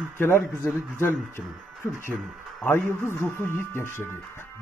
Ülkeler güzeli güzel ülkemin, Türkiye'nin, ay yıldız ruhlu yiğit gençleri,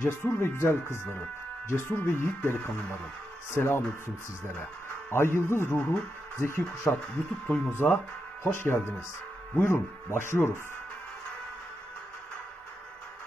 cesur ve güzel kızları, cesur ve yiğit delikanlıları, selam olsun sizlere. Ay yıldız ruhu Zeki Kuşat YouTube toyumuza hoş geldiniz. Buyurun başlıyoruz.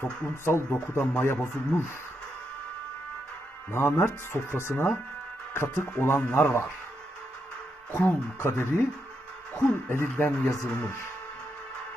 Toplumsal dokuda maya bozulmuş. Namert sofrasına katık olanlar var. Kul kaderi kul elinden yazılmış.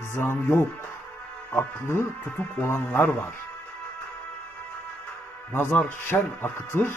İzam yok. Aklı tutuk olanlar var. Nazar şer akıtır,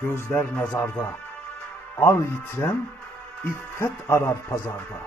gözler nazarda. Ar yitiren iffet arar pazarda.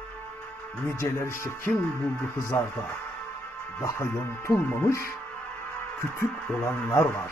Niceleri şekil buldu hızarda. Daha yontulmamış kütük olanlar var.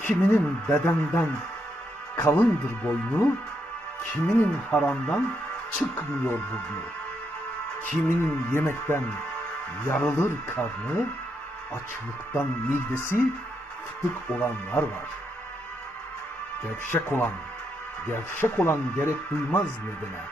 Kiminin bedenden kalındır boynu, kiminin haramdan çıkmıyor burnu. Kiminin yemekten yarılır karnı, açlıktan midesi fıtık olanlar var. Gevşek olan, gevşek olan gerek duymaz nedene.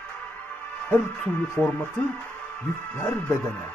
Her türlü formatı yükler bedene.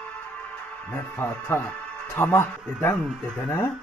Mefata tamah eden edene,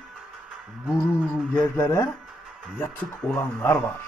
gururu yerlere yatık olanlar var.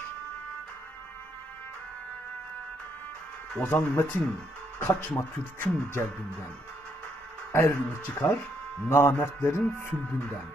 Ozan Metin kaçma Türk'ün celbinden. Er mi çıkar namertlerin sülbünden.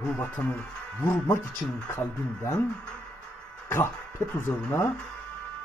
Bu vatanı vurmak için kalbinden kahpe tuzağına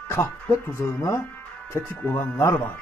kahpe tuzağına tetik olanlar var.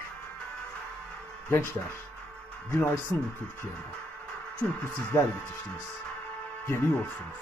Gençler, günaysın Türkiye'me. Çünkü sizler yetiştiniz. Geliyorsunuz.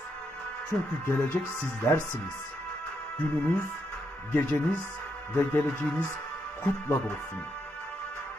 Çünkü gelecek sizlersiniz. Gününüz, geceniz ve geleceğiniz kutla dolsun.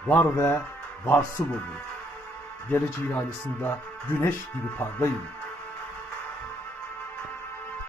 Var ve varsıl olun. Geleceğin ailesinde güneş gibi parlayın.